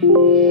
Come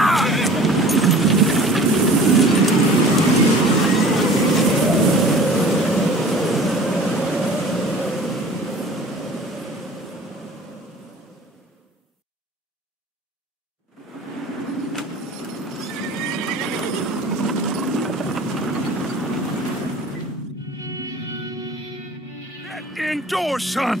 Indoors, son!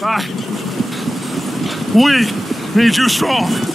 Bye. We need you strong!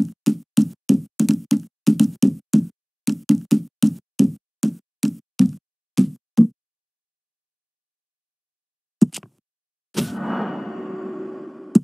Okay.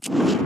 Come on,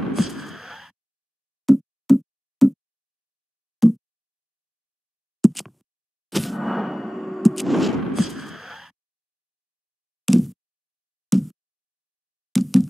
let's go.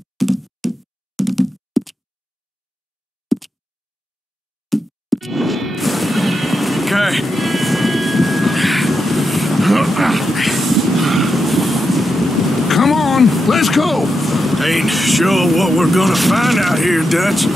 Ain't sure what we're gonna find out here, Dutch.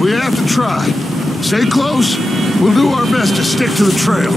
We have to try. Stay close. We'll do our best to stick to the trail.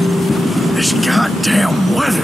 This goddamn weather.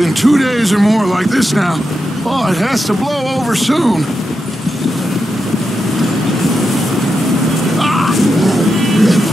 In two days or more like this now, oh, it has to blow over soon. Ah!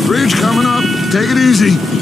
Bridge coming up. Take it easy.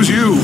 Lose you.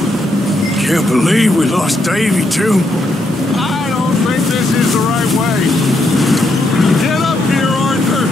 Can't believe we lost Davy, too. I don't think this is the right way. Get up here, Arthur.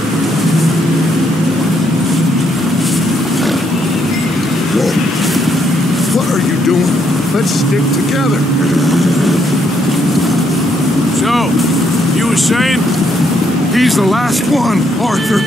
What are you doing? Let's stick together. So, you were saying? He's the last one, Arthur.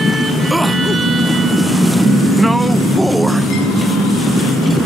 Ugh. No more.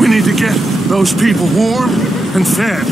We need to get those people warm and fed.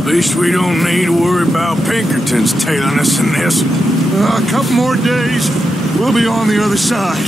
At least we don't need to worry about Pinkertons tailing us in this. Uh, a couple more days, we'll be on the other side.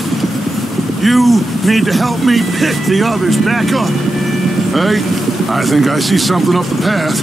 You need to help me pick the others back up. Hey, I think I see something up the path.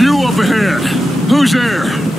You up ahead. Who's there?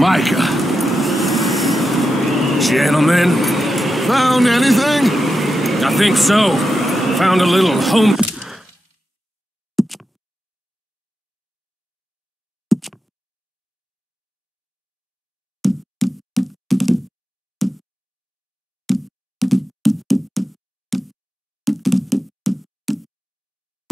Micah. Gentlemen, Found anything? I think so. Found a little home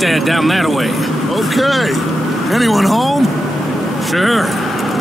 down that way. Okay. Anyone home? Sure.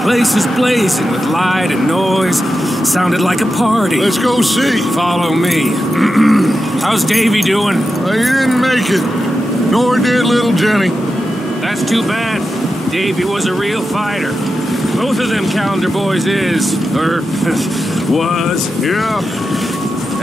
Place is blazing with light and noise. Sounded like a party. Let's go see. Follow me. How's Davy doing? Uh, he didn't make it. Nor did little Jenny. That's too bad. Davy was a real fighter. Both of them Callander boys is, or was. Yeah,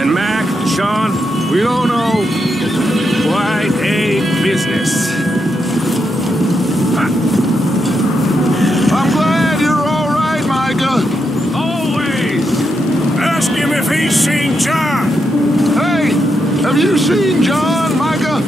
And Mac, Sean, we don't know. Quite a business. I'm glad you're all right, Micah. Always! Ask him if he's seen John. Hey, have you seen John, Micah?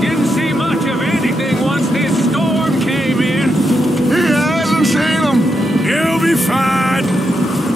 Didn't see much of anything once this storm came in. He hasn't seen him. He'll be fine.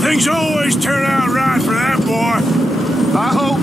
Things always turn out right for that boy. I hope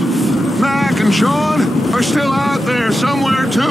Mac and Sean are still out there somewhere, too.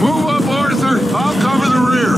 Move up, Arthur. I'll cover the rear.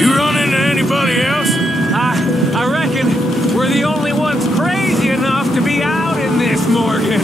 You run into anybody else? I, I reckon we're the only ones crazy enough to be out in this, Morgan.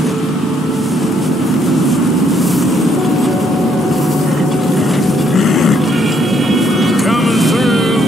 Coming through.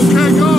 Okay, go.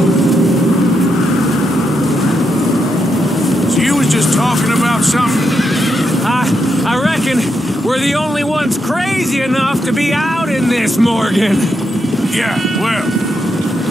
So you was just talking about something? I, I reckon we're the only ones crazy enough to be out in this, Morgan. Yeah, well,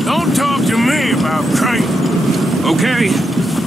don't talk to me about crank. Okay,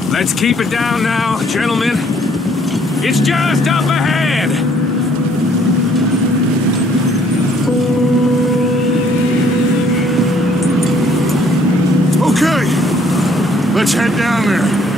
let's keep it down now, gentlemen. It's just up ahead. Okay, let's head down there.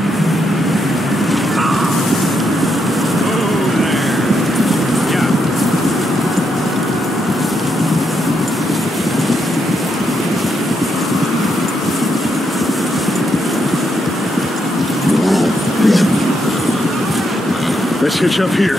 Let's hitch up here.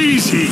Easy.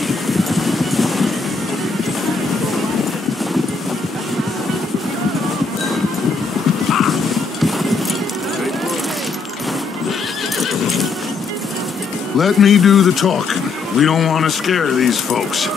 Let me do the talking. We don't want to scare these folks.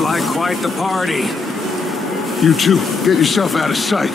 Like quite the party. You two, get yourself out of sight.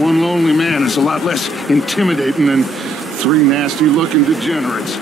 One lonely man is a lot less intimidating than three nasty-looking degenerates.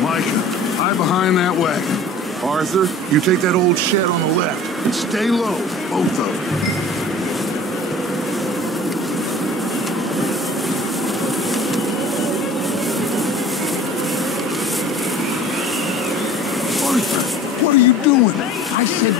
Micah, hide behind that wagon. Arthur, you take that old shed on the left and stay low, both of you.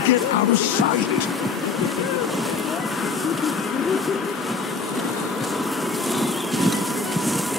Get out of sight.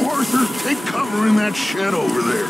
Arthur, take cover in that shed over there.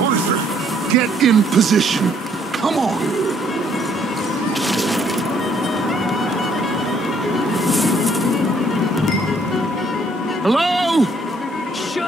Arthur, get in position.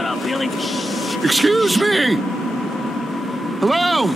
Shut up, Billy. Excuse me. Hello?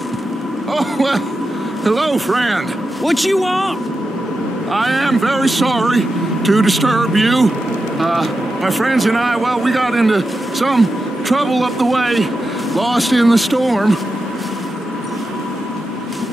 Oh, well, hello, friend. What you want? I am very sorry to disturb you. Uh, my friends and I, well, we got into some trouble up the way, lost in the storm.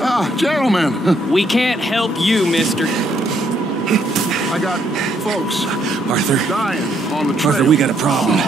Ah, gentlemen, We can't help you, mister. I got folks Arthur. dying on the trail. Arthur, we got a problem.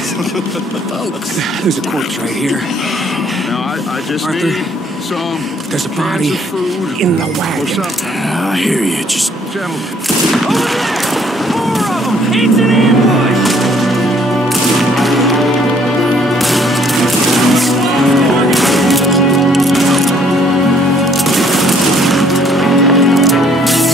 Folks, there's a corpse right here. Now, I, I just Arthur, need some There's a body of food in the or wagon. something. Ah, I hear you. Just Gentlemen, oh, Over there! Four of them! It's an ambush!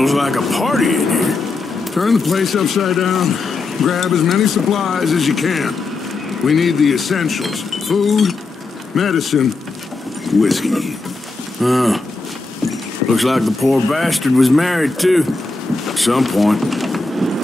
Smells like a party in here. Turn the place upside down. Grab as many supplies as you can. We need the essentials. Food, medicine, whiskey. Huh. Looks like the poor bastard was married, too. At some point.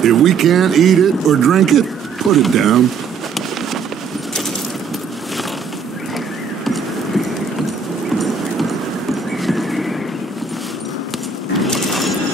If we can't eat it or drink it, put it down.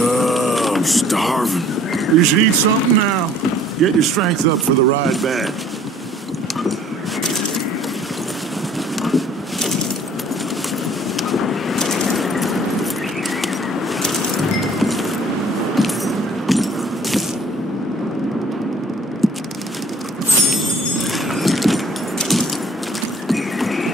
Oh, I'm starving. You should eat something now. Get your strength up for the ride back.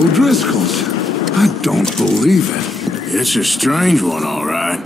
O'Driscoll's. I don't believe it. It's a strange one, all right.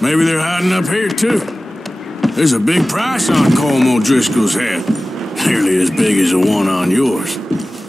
Maybe they're hiding up here, too. There's a big price on Colm O'Driscoll's head. Nearly as big as the one on yours.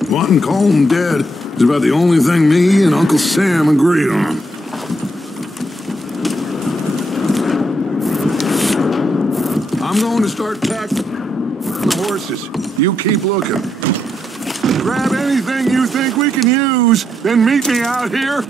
Wanting Colm dead is about the only thing me and Uncle Sam agree on. I'm going to start packing the horses. You keep looking. Grab anything you think we can use, then meet me out here.